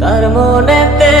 তার মনেতে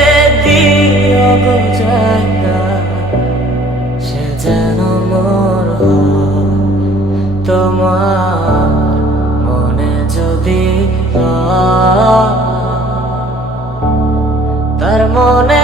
দিও গো চাই তার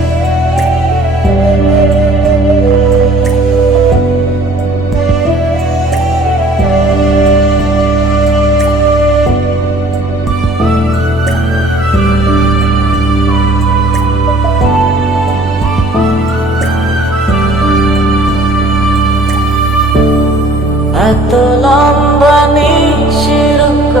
এত লম্বা নিশিরকালে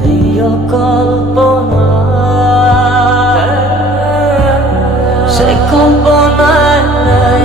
দিও কল্পনা। সে কল্পনায় নাই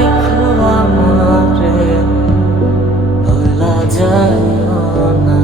যায় না।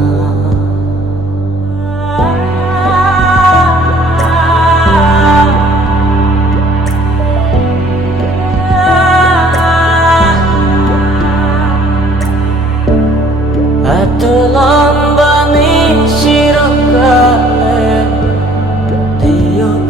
এত লম্বা নিশিরকালে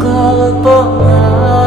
কল্পনা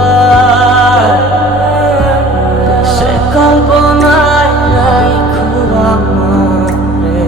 সে কল্পনায় নাই খুব আমারে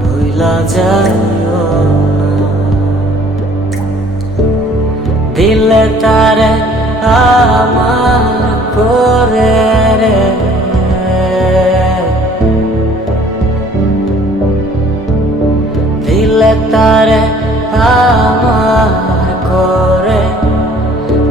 ভুলা যায় দিলে তারে আমার তারে আমার করে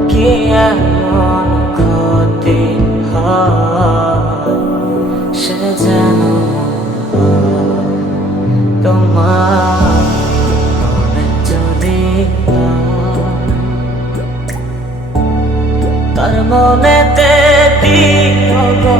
কি এমন ক্ষতি সে যেন তোমার মনে যদি তার মনেতে দিও গো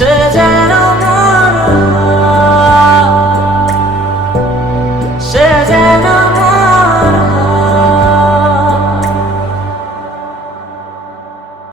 实在。